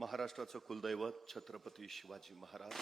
महाराष्ट्राचं कुलदैवत छत्रपती शिवाजी महाराज.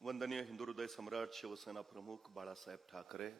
वंदनीय हिंदू हृदय सम्राट शिवसेना प्रमुख बाळासाहेब ठाकरे.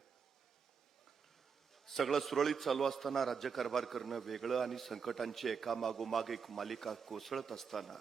सगळं सुरळीत चालू असताना राज्यकारभार करणं वेगळं आणि संकटांची एका मागोमाग एक मालिका कोसळत असताना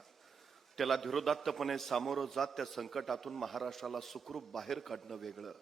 त्याला धीरोदात्तपणे सामोरं जात त्या संकटातून महाराष्ट्राला सुखरूप बाहेर काढणं वेगळं.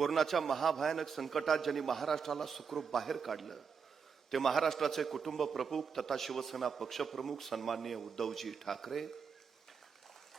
कोरोनाच्या महाभयानक संकटात ज्यांनी महाराष्ट्राला सुखरूप बाहेर काढलं ते महाराष्ट्राचे कुटुंब प्रमुख तथा शिवसेना पक्षप्रमुख सन्माननीय उद्धवजी ठाकरे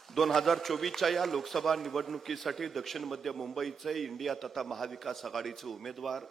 दोन हजार चोवीसच्या या लोकसभा निवडणुकीसाठी दक्षिण मध्य मुंबईचे इंडिया तथा महाविकास आघाडीचे उमेदवार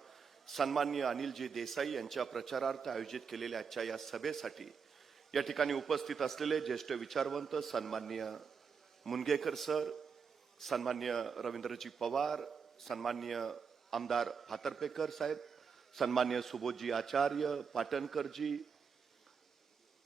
सन्माननीय अनिलजी देसाई यांच्या प्रचारार्थ आयोजित केलेल्या आजच्या या सभेसाठी या ठिकाणी उपस्थित असलेले ज्येष्ठ विचारवंत सन्माननीय मुनगेकर सर सन्मान्य रवींद्रजी पवार सन्मान्य आमदार फातर्पेकर साहेब सन्मान्य सुबोधजी आचार्य पाटणकरजी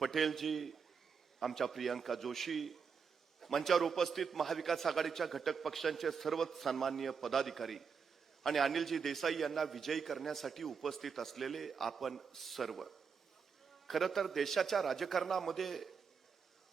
पटेलजी आमच्या प्रियांका जोशी मंचावर उपस्थित महाविकास आघाडीच्या घटक पक्षांचे सर्वच सन्माननीय पदाधिकारी आणि अनिलजी देसाई यांना विजयी करण्यासाठी उपस्थित असलेले आपण सर्व. खरं तर देशाच्या राजकारणामध्ये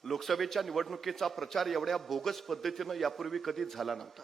लोकसभेच्या निवडणुकीचा प्रचार एवढ्या बोगस पद्धतीनं यापूर्वी कधी झाला नव्हता.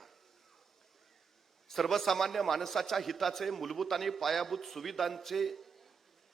सर्वसामान्य माणसाच्या हिताचे मूलभूत आणि पायाभूत सुविधांचे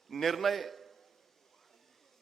निर्णय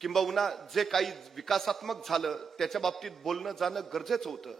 किंबहुना जे काही विकासात्मक झालं त्याच्या बाबतीत बोलणं जाणं गरजेचं होतं.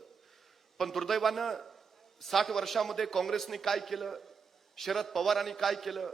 पण दुर्दैवानं साठ वर्षामध्ये काँग्रेसने काय केलं? शरद पवारांनी काय केलं?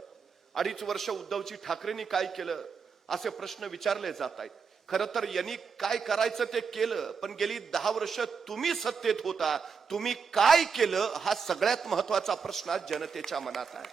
अडीच वर्ष उद्धवजी ठाकरेंनी काय केलं? असे प्रश्न विचारले जात आहेत. खर तर यांनी काय करायचं ते केलं पण गेली दहा वर्ष तुम्ही सत्तेत होता. तुम्ही काय केलं हा सगळ्यात महत्त्वाचा प्रश्न जनतेच्या मनात आहे.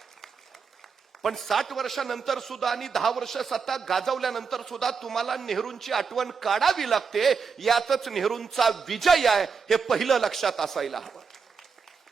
पण साठ वर्षानंतर सुद्धा आणि दहा वर्ष सत्ता गाजवल्यानंतर सुद्धा तुम्हाला नेहरूंची आठवण काढावी लागते यातच नेहरूंचा विजय आहे हे पहिलं लक्षात असायला हवं.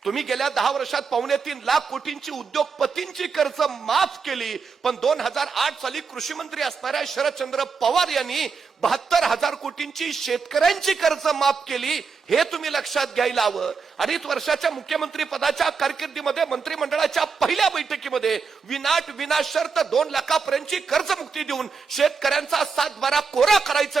तुम्ही गेल्या दहा वर्षात पावणे तीन लाख कोटींची उद्योगपतींची कर्ज माफ केली पण दोन हजार आठ साली कृषी मंत्री असणाऱ्या शरदचंद्र पवार यांनी बहात्तर हजार कोटींची शेतकऱ्यांची कर्ज माफ केली हे तुम्ही लक्षात घ्यायला हवं अडीच वर्षाच्या मुख्यमंत्री पदाच्या कारकिर्दीमध्ये मंत्रिमंडळाच्या पहिल्या बैठकीमध्ये विनाट विनाशर्त दोन लाखापर्यंतची कर्जमुक्ती देऊन शेतकऱ्यांचा सात बारा कोरा करायचं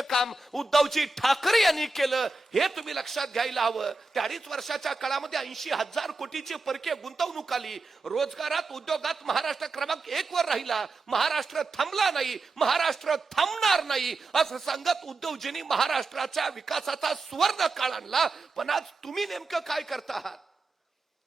काम उद्धवजी ठाकरे यांनी केलं हे तुम्ही लक्षात घ्यायला हवं त्या अडीच वर्षाच्या काळामध्ये ऐंशी हजार कोटीची परकीय गुंतवणूक आली. रोजगारात उद्योगात महाराष्ट्र क्रमांक एक वर राहिला. महाराष्ट्र थांबला नाही. महाराष्ट्र थांबणार नाही. असं सांगत उद्धवजींनी महाराष्ट्राच्या विकासाचा सुवर्ण काळ आणला. पण आज तुम्ही नेमकं काय करता आहात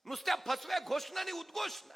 नुसत्या फसव्या घोषणा आणि उद्घोषणा.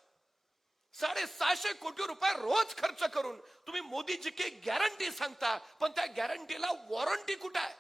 साडेसहाशे कोटी रुपये रोज खर्च करून तुम्ही मोदीजी की गॅरंटी सांगता पण त्या गॅरंटीला वॉरंटी कुठं आहे?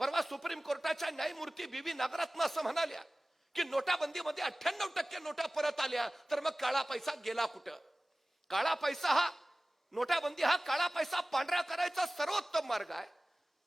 परवा सुप्रीम कोर्टाच्या न्यायमूर्ती बीबी नागरत्न असं म्हणाल्या की नोटाबंदीमध्ये अठ्ठ्याण्णव टक्के नोटा परत आल्या तर मग काळा पैसा गेला कुठं? काळा पैसा हा नोटाबंदी हा काळा पैसा पांढरा करायचा सर्वोत्तम मार्ग आहे.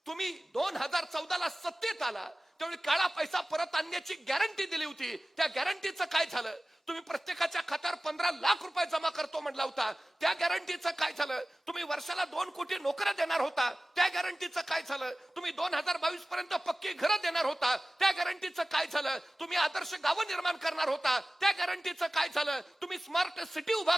तुम्ही दोन हजार चौदाला सत्तेत आला त्यावेळी काळा पैसा परत आणण्याची गॅरंटी दिली होती. त्या गॅरंटीचं काय झालं? तुम्ही प्रत्येकाच्या खात्यावर पंधरा लाख रुपये जमा करतो म्हटला होता. त्या गॅरंटीचं काय झालं? तुम्ही वर्षाला दोन कोटी नोकऱ्या देणार होता. त्या गॅरंटीचं काय झालं? तुम्ही दोन हजार बावीस पर्यंत पक्की घरं देणार होता. त्या गॅरंटीचं काय झालं? तुम्ही आदर्श गावं निर्माण करणार होता. त्या गॅरंटीचं काय झालं? तुम्ही स्मार्ट सिटी उभा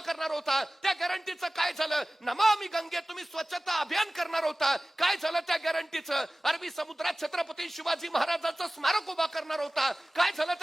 करणार होता. त्या गॅरंटीचं काय झालं? नमामि गंगे तुम्ही स्वच्छता अभियान करणार होता. काय झालं त्या गॅरंटीचं अरबी समुद्रात छत्रपती शिवाजी महाराजांचं स्मारक उभा करणार होता. काय झालं?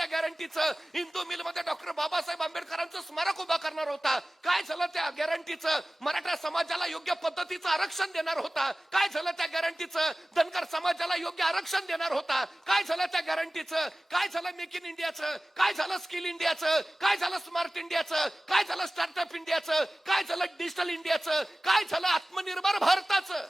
गॅरंटीचं हिंदू मिलमध्ये डॉक्टर बाबासाहेब आंबेडकरांचं स्मारक उभा करणार होता. काय झालं त्या गॅरंटीचं मराठा समाजाला योग्य पद्धतीचं आरक्षण देणार होता. काय झालं त्या गॅरंटीचं धनगर समाजाला योग्य आरक्षण देणार होता. काय झालं त्या गॅरंटीचं काय झालं मेक इन इंडियाचं काय झालं स्किल इंडियाचं काय झालं स्मार्ट इंडियाचं काय झालं स्टार्टअप इंडियाचं काय झालं डिजिटल इंडियाचं काय झालं आत्मनिर्भर भारताचं?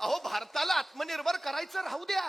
अहो भारताला आत्मनिर्भर करायचं राहू द्या.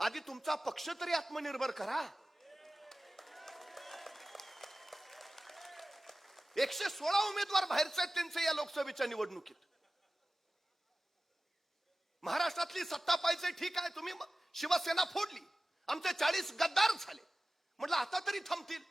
आधी तुमचा पक्ष तरी आत्मनिर्भर करा. एकशे सोळा उमेदवार बाहेरचे आहेत त्यांचे या लोकसभेच्या निवडणुकीत. महाराष्ट्रातली सत्ता पाहिजे ठीक आहे तुम्ही शिवसेना फोडली. आमचे चाळीस गद्दार झाले. म्हटलं आता तरी थांबतील.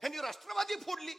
ह्यांनी राष्ट्रवादी फोडली.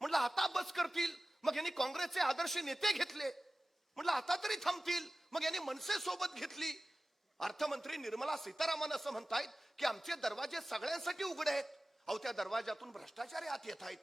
म्हटलं आता बस करतील. मग यांनी काँग्रेसचे आदर्श नेते घेतले. म्हटलं आता तरी थांबतील. मग यांनी मनसे सोबत घेतली. अर्थमंत्री निर्मला सीतारामन असं म्हणतायत की आमचे दरवाजे सगळ्यांसाठी उघडे आहेत. अहो त्या दरवाजातून भ्रष्टाचारी आत येत आहेत.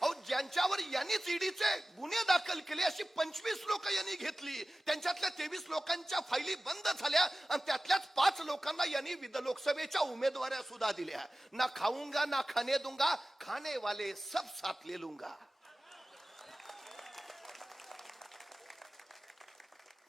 अहो ज्यांच्यावर यांनीच ईडीचे गुन्हे दाखल केले अशी पंचवीस लोक यांनी घेतली. त्यांच्यातल्या तेवीस लोकांच्या फायली बंद झाल्या आणि त्यातल्याच पाच लोकांना यांनी विध लोकसभेच्या उमेदवाऱ्या सुद्धा दिल्या. ना खाऊंगा ना खाने दूंगा खाने वाले सब साथ ले लूंगा.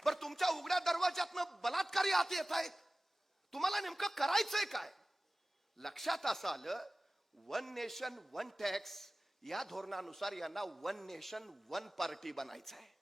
पण तुमच्या उघड्या दरवाज्यातनं बलात्कारी आत येत आहेत. तुम्हाला नेमकं करायचंय काय? लक्षात असं आलं वन नेशन वन टॅक्स या धोरणानुसार यांना वन नेशन वन पार्टी बनायचं आहे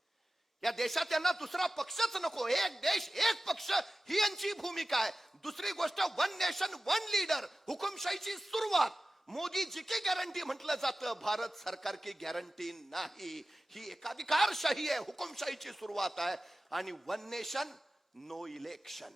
या देशात यांना दुसरा पक्षच नको एक देश एक पक्ष ही यांची भूमिका आहे. दुसरी गोष्ट वन नेशन वन लीडर हुकुमशाहीची सुरुवात. मोदी जी की गॅरंटी म्हटलं जातं. भारत सरकार की गॅरंटी नाही. ही एकाधिकारशाही आहे हुकुमशाहीची सुरुवात आहे. आणि one nation no election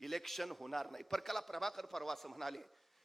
election होणार नाही. परकाला प्रभाकर परवा असं म्हणाले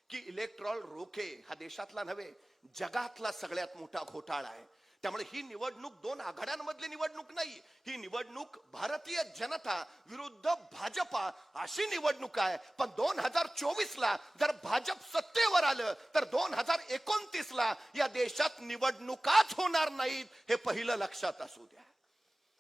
की इलेक्ट्रॉल रोखे हा देशातला नव्हे जगातला सगळ्यात मोठा घोटाळा आहे. त्यामुळे ही निवडणूक दोन आघाड्यांमधली निवडणूक नाही ही निवडणूक भारतीय जनता विरुद्ध भाजपा अशी निवडणूक आहे. पण दोन हजार चोवीस ला जर भाजप सत्तेवर आलं तर दोन हजार एकोणतीस ला या देशात निवडणुकाच होणार नाहीत हे पहिलं लक्षात असू द्या.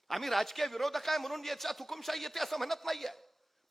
आम्ही राजकीय विरोधक आहे म्हणून याच्यात हुकुमशाही येते असं म्हणत नाहीये.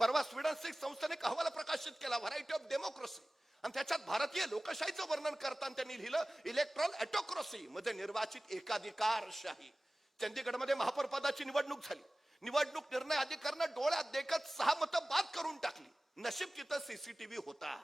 परवा स्वीडन सिक्स संस्थेने एक अहवाल प्रकाशित केला व्हरायटी ऑफ डेमोक्रेसी आणि त्याच्यात भारतीय लोकशाहीचं वर्णन करताना त्यांनी लिहिलं इलेक्ट्रॉल ॲटोक्रेसी म्हणजे निर्वाचित एकाधिकारशाही. चंदीगडमध्ये महापौर पदाची निवडणूक झाली. निवडणूक निर्णय अधिकारनं डोळ्यात देखत सहा मतं बाद करून टाकली. नशीब तिथं सीसीटीव्ही होता.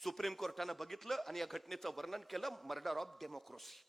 सुप्रीम कोर्टानं बघितलं आणि या घटनेचं वर्णन केलं मर्डर ऑफ डेमोक्रेसी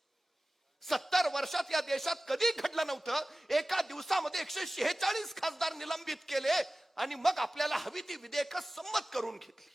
सत्तर वर्षात या देशात कधी घडलं नव्हतं. एका दिवसामध्ये एकशे शेहेचाळीस खासदार निलंबित केले आणि मग आपल्याला हवी ती विधेयक संमत करून घेतली.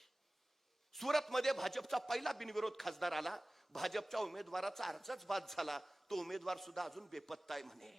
सुरतमध्ये भाजपचा पहिला बिनविरोध खासदार आला. भाजपच्या उमेदवाराचा अर्जच बाद झाला. तो उमेदवार सुद्धा अजून बेपत्ता आहे म्हणे.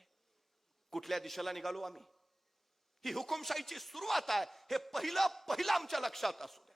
कुठल्या दिशेला निघालो आम्ही? ही हुकुमशाहीची सुरुवात आहे. हे पहिलं पहिलं आमच्या लक्षात असू द्या.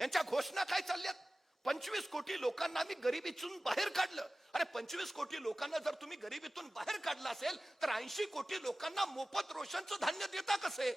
यांच्या घोषणा काय चालल्यात? पंचवीस कोटी लोकांना आम्ही गरिबीतून बाहेर काढलं. अरे पंचवीस कोटी लोकांना जर तुम्ही गरिबीतून बाहेर काढलं असेल तर ऐंशी कोटी लोकांना मोफत रोशनचं धान्य देता कसे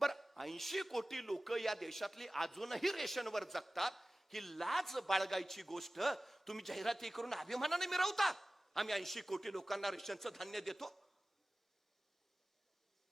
बर ऐंशी कोटी लोक या देशातली अजूनही रेशनवर जगतात ही लाज बाळगायची गोष्ट तुम्ही जाहिराती करून अभिमानाने मिरवता. आम्ही ऐंशी कोटी लोकांना रेशनचं धान्य देतो.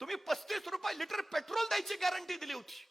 तुम्ही पस्तीस रुपये लिटर पेट्रोल द्यायची गॅरंटी दिली होती.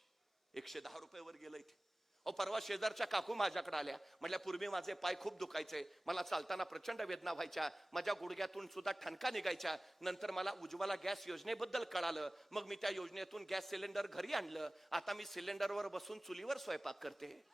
एकशे दहा रुपये वर गेलं इथे. अहो परवा शेजारच्या काकू माझ्याकडे आल्या. म्हटल्या पूर्वी माझे पाय खूप दुखायचे. मला चालताना प्रचंड वेदना व्हायच्या. माझ्या गुडघ्यातून सुद्धा ठणका निघायच्या. नंतर मला उज्ज्वला गॅस योजनेबद्दल कळालं. मग मी त्या योजनेतून गॅस सिलेंडर घरी आणलं. आता मी सिलेंडरवर बसून चुलीवर स्वयंपाक करते.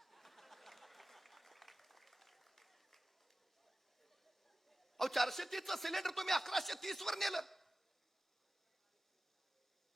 अहो चारशे तीसचं सिलेंडर तुम्ही अकराशे तीस वर नेलं.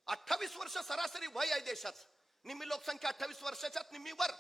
अठ्ठावीस वर्ष सरासरी वय आहे देशाचं. निम्मी लोकसंख्या अठ्ठावीस वर्षाच्या निम्मी वर.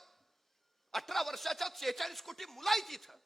अठरा वर्षाच्या शेहेचाळीस कोटी मुलं आहेत इथं.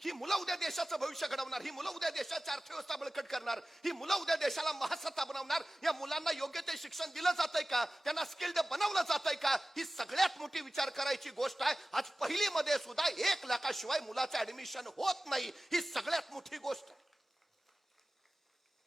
ही मुलं उद्या देशाचं भविष्य घडवणार ही मुलं उद्या देशाची अर्थव्यवस्था बळकट करणार ही मुलं उद्या देशाला महासत्ता बनवणार या मुलांना योग्य ते शिक्षण दिलं जातंय का? त्यांना स्किल्ड बनवलं जातंय का? ही सगळ्यात मोठी विचार करायची गोष्ट आहे. आज पहिली मध्ये सुद्धा एक लाखाशिवाय मुलाचं ऍडमिशन होत नाही. ही सगळ्यात मोठी गोष्ट आहे.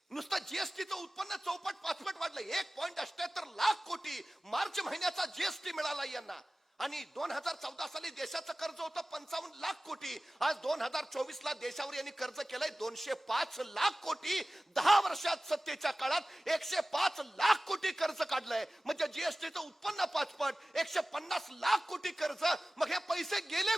नुसतं जीएसटीचं उत्पन्न चौपट पाचपट वाढलं. एक पॉईंट अष्ट्याहत्तर लाख कोटी. मार्च महिन्याचा जीएसटी मिळाला यांना. आणि दोन हजार चौदा साली देशाचं कर्ज होतं पंचावन्न लाख कोटी. आज दोन हजार चोवीस ला देशावर यांनी कर्ज केलंय दोनशे पाच लाख कोटी. दहा वर्षात सत्तेच्या काळात एकशे पाच लाख कोटी कर्ज काढलंय. म्हणजे जीएसटीचं उत्पन्न पाचपट. एकशे पन्नास लाख कोटी कर्ज. मग हे पैसे गेले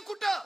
कुठं?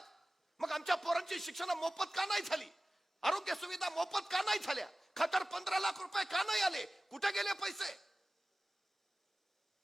मग आमच्या पोरांची शिक्षण मोफत का नाही झाली? आरोग्य सुविधा मोफत का नाही झाल्या? खतर पंधरा लाख रुपये का नाही आले? कुठे गेले पैसे?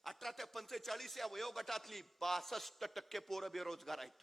अठरा ते पंचेचाळीस या वयोगटातली बासष्ट टक्के पोरं बेरोजगार आहेत.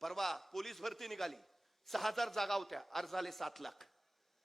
परवा पोलीस भरती निघाली. सहा हजार जागा होत्या अर्ज आले सात लाख.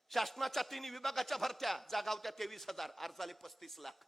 शासनाच्या तिन्ही विभागाच्या भरत्या जागा होत्या तेवीस हजार अर्ज आले पस्तीस लाख.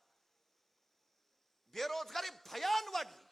बेरोजगारी भयान वाढली.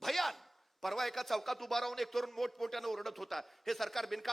भयान. परवा एका चौकात उभा राहून एक तरुण मोठमोठ्यानं ओरडत होता.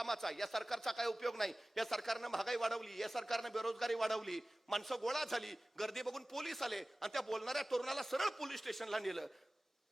कामाचा या सरकारचा काय उपयोग नाही. या सरकारनं महागाई वाढवली या सरकारनं बेरोजगारी वाढवली माणसं गोळा झाली गर्दी बघून पोलीस आले आणि त्या बोलणाऱ्या तरुणाला सरळ पोलीस स्टेशनला नेलं.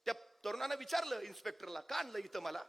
त्या तरुणानं विचारलं इन्स्पेक्टरला का आणलं इथं मला?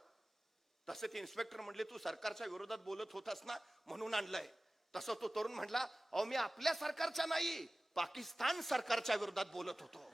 तसं ते इन्स्पेक्टर म्हणले तू सरकारच्या विरोधात बोलत होतास ना म्हणून आणलंय. तसं तो तरुण म्हणला अहो मी आपल्या सरकारच्या नाही पाकिस्तान सरकारच्या विरोधात बोलत होतो.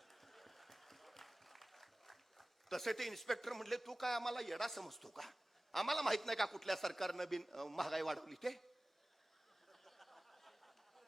तसे ते इन्स्पेक्टर म्हणले तू काय आम्हाला येडा समजतो का? आम्हाला माहीत नाही का कुठल्या सरकारनं बिन महागाई वाढवली ते?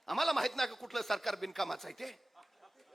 आम्हाला माहीत नाही का कुठलं सरकार बिनकामाचं आहे ते?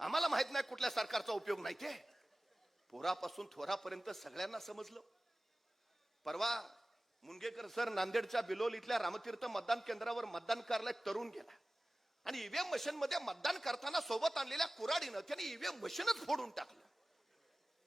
आम्हाला माहीत नाही कुठल्या सरकारचा उपयोग नाही ते? पोरापासून थोरापर्यंत सगळ्यांना समजलं. परवा मुंगेकर सर नांदेडच्या बिलोल इथल्या रामतीर्थ मतदान केंद्रावर मतदान करायला तरुण गेला. आणि ईव्हीएम मशीन मध्ये मतदान करताना सोबत आणलेल्या कुराडीनं त्याने ईव्हीएम मशीनच फोडून टाकलं.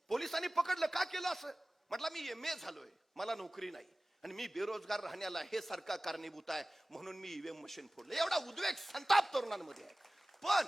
पोलिसांनी पकडलं का केलं असं? म्हटलं मी एम ए झालोय. मला नोकरी नाही. आणि मी बेरोजगार राहण्याला हे सरकार कारणीभूत आहे. म्हणून मी ईव्हीएम मशीन फोडलं. एवढा उद्वेग संताप तरुणांमध्ये आहे. पण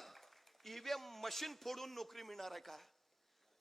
ईव्हीएम मशीन फोडून नोकरी मिळणार आहे का?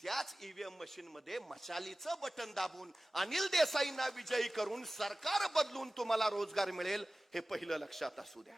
त्याच ईव्हीएम मशीन मध्ये मशालीचं बटन दाबून अनिल देसाईंना विजयी करून सरकार बदलून तुम्हाला रोजगार मिळेल हे पहिलं लक्षात असू द्या.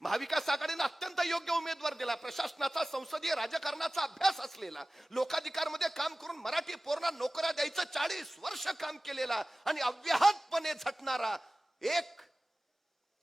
महाविकास आघाडीनं अत्यंत योग्य उमेदवार दिला. प्रशासनाचा संसदीय राजकारणाचा अभ्यास असलेला लोकाधिकारमध्ये काम करून मराठी पोरणा नोकऱ्या द्यायचं चाळीस वर्ष काम केलेला आणि अव्याहतपणे झटणारा एक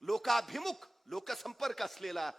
लोकाभिमुख लोकसंपर्क असलेला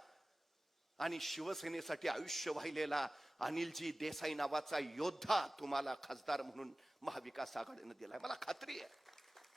आणि शिवसेनेसाठी आयुष्य वाहिलेला अनिलजी देसाई नावाचा योद्धा तुम्हाला खासदार म्हणून महाविकास आघाडीनं दिलाय. मला खात्री आहे.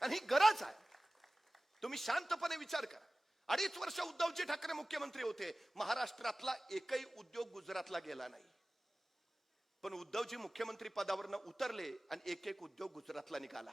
आणि ही गरज आहे. तुम्ही शांतपणे विचार करा. अडीच वर्ष उद्धवजी ठाकरे मुख्यमंत्री होते. महाराष्ट्रातला एकही उद्योग गुजरातला गेला नाही. पण उद्धवजी मुख्यमंत्री पदावरनं उतरले आणि एक एक उद्योग गुजरातला निघाला.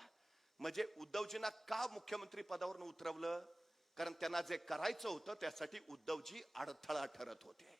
म्हणजे उद्धवजींना का मुख्यमंत्री पदावरनं उतरवलं? कारण त्यांना जे करायचं होतं त्यासाठी उद्धवजी अडथळा ठरत होते.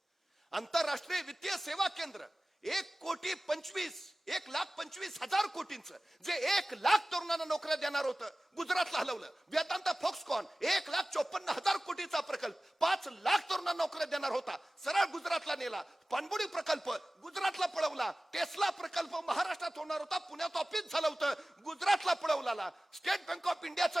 आंतरराष्ट्रीय वित्तीय सेवा केंद्र एक कोटी पंचवीस एक लाख पंचवीस हजार कोटींचं. जे एक लाख तरुणांना नोकऱ्या देणार होतं गुजरातला हलवलं. वेदांत फॉक्सकॉन एक लाख चोपन्न हजार कोटीचा प्रकल्प. पाच लाख तरुणांना नोकऱ्या देणार होता. सरळ गुजरातला नेला. पाणबुडी प्रकल्प गुजरातला पळवला. टेस्ला प्रकल्प महाराष्ट्रात होणार होता. पुण्यात ऑफिस झालं होतं. गुजरातला पळवला स्टेट बँक ऑफ इंडियाचं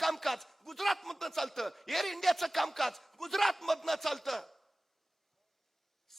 कामकाज गुजरात मधनं चालतं. एअर इंडियाचं कामकाज गुजरात मधनं चालतं.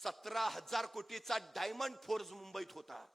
सतरा हजार कोटीचा डायमंड फोर्स मुंबईत होता.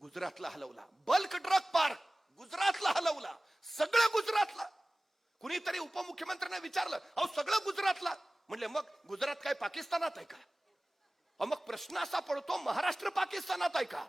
गुजरातला हलवला. बल्क ट्रक पार्क गुजरातला हलवला. सगळं गुजरातला. कुणीतरी उपमुख्यमंत्र्यांना विचारलं अहो सगळं गुजरातला. म्हणले मग गुजरात काय पाकिस्तानात आहे का? अहो, मग प्रश्न असा पडतो महाराष्ट्र पाकिस्तानात आहे का?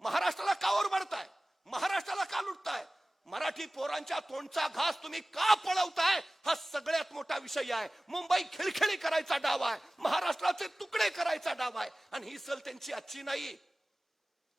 महाराष्ट्राला का ओरबडताय? महाराष्ट्राला का लुटताय? मराठी पोरांच्या तोंडचा घास तुम्ही का पळवताय? हा सगळ्यात मोठा विषय आहे. मुंबई खिळखिळी करायचा डाव आहे. महाराष्ट्राचे तुकडे करायचा डाव आहे. आणि ही सल त्यांची आजची नाही.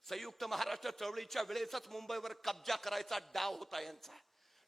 संयुक्त महाराष्ट्र चळवळीच्या वेळेसच मुंबईवर कब्जा करायचा डाव होता यांचा.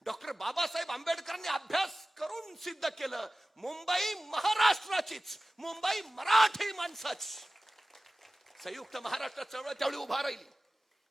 डॉक्टर बाबासाहेब आंबेडकरांनी अभ्यास करून सिद्ध केलं. मुंबई महाराष्ट्राचीच. मुंबई मराठी माणसाची. संयुक्त महाराष्ट्र चळवळ त्यावेळी उभा राहिली.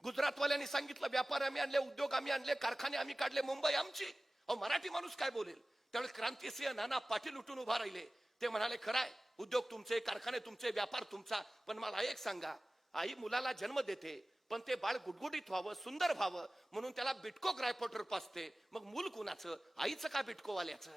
गुजरातवाल्यांनी सांगितलं व्यापार आम्ही आणले उद्योग आम्ही आणले कारखाने आम्ही काढले मुंबई आमची. अहो मराठी माणूस काय बोलेल? त्यावेळेस क्रांतीसिंह नाना पाटील उठून उभा राहिले. ते म्हणाले खराय उद्योग तुमचे कारखाने तुमचे व्यापार तुमचा पण मला एक सांगा. आई मुलाला जन्म देते पण ते बाळ गुटगुटीत व्हावं सुंदर व्हावं म्हणून त्याला बिटको ग्रायपोटर पासते. मग मूल कुणाचं? आईचं का बिटको वाल्याचं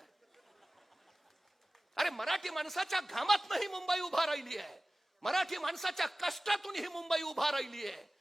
अरे मराठी माणसाच्या घामातनं ही मुंबई उभा राहिली आहे. मराठी माणसाच्या कष्टातून ही मुंबई उभा राहिली आहे.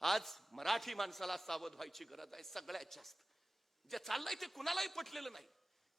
आज मराठी माणसाला सावध व्हायची गरज आहे सगळ्यात जास्त. जे चाललंय ते कुणालाही पटलेलं नाही.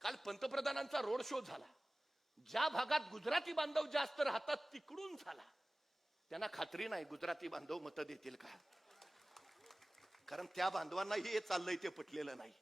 काल पंतप्रधानांचा रोड शो झाला. ज्या भागात गुजराती बांधव जास्त राहतात तिकडून झाला. त्यांना खात्री नाही गुजराती बांधव मतं देतील का. कारण त्या बांधवांनाही हे चाललंय ते पटलेलं नाही.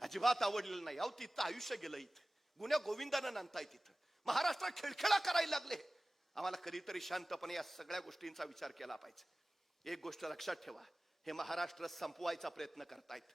अजिबात आवडलेलं नाही. अहो तिथं आयुष्य गेलं इथं. गुन्ह्या गोविंदानं नांदताय तिथं. महाराष्ट्रात खेळखेळा करायला लागले. आम्हाला कधीतरी शांतपणे या सगळ्या गोष्टींचा विचार केला पाहिजे. एक गोष्ट लक्षात ठेवा. हे महाराष्ट्र संपवायचा प्रयत्न करतायत.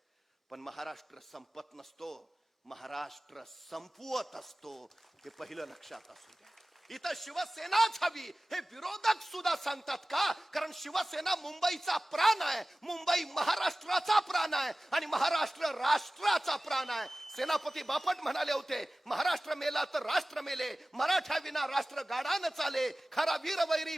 पण महाराष्ट्र संपत नसतो. महाराष्ट्र संपवत असतो. हे पहिलं लक्षात असू द्या. इथं शिवसेनाच हवी. हे विरोधक सुद्धा सांगतात का? कारण शिवसेना मुंबईचा प्राण आहे. मुंबई महाराष्ट्राचा प्राण आहे. आणि महाराष्ट्र राष्ट्राचा प्राण आहे. सेनापती बापट म्हणाले होते महाराष्ट्र मेला तर राष्ट्र मेले. मराठा विना राष्ट्र गाडानं चाले. खरा वीरवैरी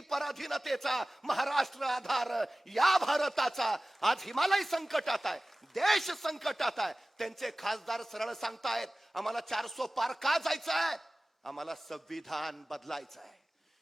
पराधीनतेचा महाराष्ट्र आधार या भारताचा. आज हिमालय संकटात आहे. देश संकटात आहे. त्यांचे खासदार सरळ सांगतायत आम्हाला चारसो पार का जायचं आहे आम्हाला संविधान बदलायचं आहे.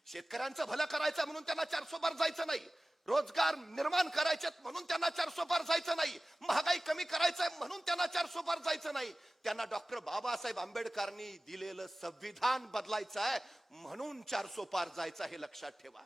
शेतकऱ्यांचं भलं करायचं म्हणून त्यांना चारसो बार जायचं नाही. रोजगार निर्माण करायचे म्हणून त्यांना चारसो पार जायचं नाही. महागाई कमी करायचंय म्हणून त्यांना चारसो पार जायचं नाही. त्यांना डॉक्टर बाबासाहेब आंबेडकरांनी दिलेलं संविधान बदलायचं आहे म्हणून चारसो पार जायचं हे लक्षात ठेवा.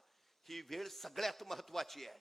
ही वेळ सगळ्यात महत्वाची आहे.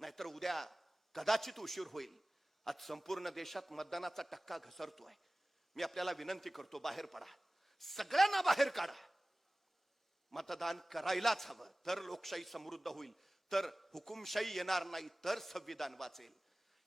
नाहीतर उद्या कदाचित उशीर होईल. आज संपूर्ण देशात मतदानाचा टक्का घसरतोय. मी आपल्याला विनंती करतो बाहेर पडा. सगळ्यांना बाहेर काढा. मतदान करायलाच हवं. तर लोकशाही समृद्ध होईल. तर हुकुमशाही येणार नाही तर संविधान वाचेल.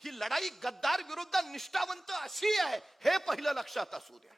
ही लढाई गद्दार विरुद्ध निष्ठावंत अशी आहे हे पहिलं लक्षात असू द्या.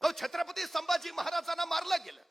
अहो छत्रपती संभाजी महाराजांना मारलं गेलं.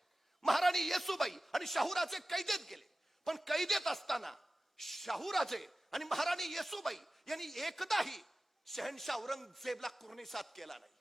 महाराणी येसुबाई आणि शाहूराजे कैदेत गेले. पण कैदेत असताना शाहूराजे आणि महाराणी येसुबाई यांनी एकदाही शहनशाह औरंगजेबला कुर्निसात केला नाही.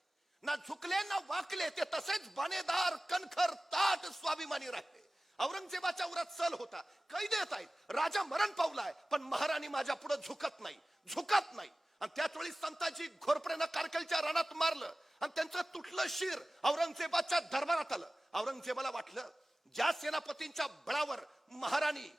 ना झुकले ना वाकले ते तसेच बनेदार कणखर ताट स्वाभिमानी राहिले. औरंगजेबाच्या उरात सल होता. कैदेत आहेत. राजा मरण पावलाय पण महाराणी माझ्या पुढे झुकत नाही. झुकत नाही. आणि त्याच वेळी संताजी घोरपड्यानं कारकलच्या रणात मारलं. आणि त्यांचं तुटलं शिर औरंगजेबाच्या दरबारात आलं. औरंगजेबाला वाटलं ज्या सेनापतींच्या बळावर महाराणी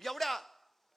एवढ्या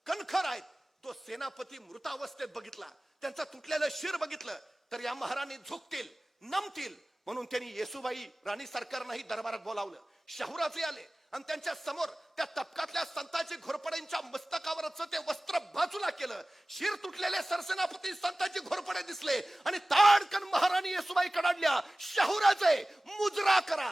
कणखर आहेत तो सेनापती मृतावस्थेत बघितला. त्यांचं तुटलेलं शिर बघितलं तर या महाराणी झुकतील. नमतील म्हणून त्यांनी येसुबाई राणी सरकारनाही दरबारात बोलावलं. शाहुराचे आले आणि त्यांच्यासमोर त्या तपकातल्या संताजी घोरपड्यांच्या मस्तकावरच ते वस्त्र बाजूला केलं. शिर तुटलेले सरसेनापती संताजी घोरपडे दिसले आणि ताडकन महाराणी येसुबाई कडाडल्या शाहुराचे मुजरा करा.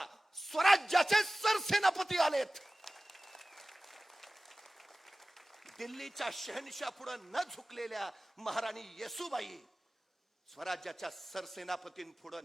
स्वराज्याचे सरसेनापती आलेत. दिल्लीच्या शहनशा पुढे न झुकलेल्या महाराणी येसुबाई स्वराज्याच्या सरसेनापतींपुढं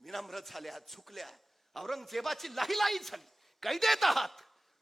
विनम्र झाल्या झुकल्या. औरंगजेबाची लाही झाली. कैदेत आहात.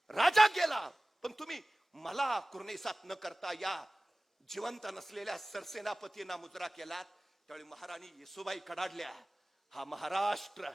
राजा गेला. पण तुम्ही मला कुर्नेसात न करता या जिवंत नसलेल्या सरसेनापतींना मुजरा केलात. त्यावेळी महाराणी येसुबाई कडाडल्या. हा महाराष्ट्र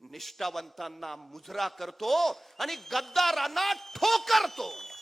निष्ठावंतांना मुजरा करतो आणि गद्दारांना ठोकरतो.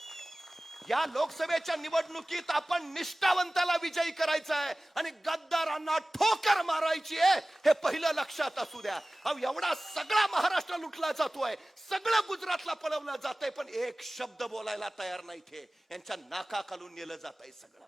या लोकसभेच्या निवडणुकीत आपण निष्ठावंताला विजयी करायचा आहे आणि गद्दारांना ठोकर मारायची आहे हे पहिलं लक्षात असू द्या. एवढा सगळा महाराष्ट्र लुटला जातोय. सगळं गुजरातला पळवलं जातंय पण एक शब्द बोलायला तयार नाही ते यांच्या नाका खालून नेलं जात आहे सगळं.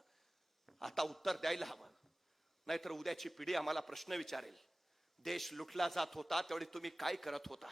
आता उत्तर द्यायला हवं. नाहीतर उद्याची पिढी आम्हाला प्रश्न विचारेल. देश लुटला जात होता त्यावेळी तुम्ही काय करत होता?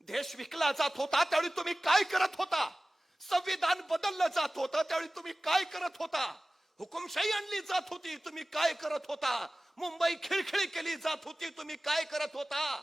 देश विकला जात होता त्यावेळी तुम्ही काय करत होता? संविधान बदललं जात होतं त्यावेळी तुम्ही काय करत होता? हुकुमशाही आणली जात होती तुम्ही काय करत होता? मुंबई खिळखिळी केली जात होती तुम्ही काय करत होता?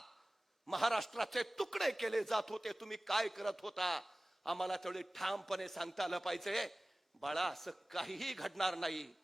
महाराष्ट्राचे तुकडे केले जात होते तुम्ही काय करत होता? आम्हाला तेवढे ठामपणे सांगता आलं पाहिजे. बाळा असं काहीही घडणार नाही.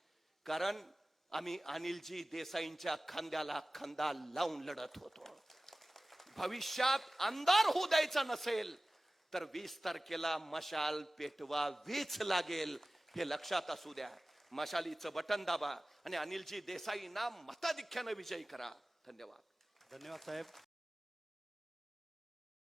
कारण आम्ही अनिलजी देसाईंच्या खांद्याला खांदा लावून लढत होतो. भविष्यात अंधार होऊ द्यायचा नसेल तर वीस तारखेला मशाल पेटवा वीज लागेल हे लक्षात असू द्या. मशालीचं बटन दाबा आणि अनिलजी देसाईंना मताधिक्यानं विजयी करा. धन्यवाद. धन्यवाद साहेब.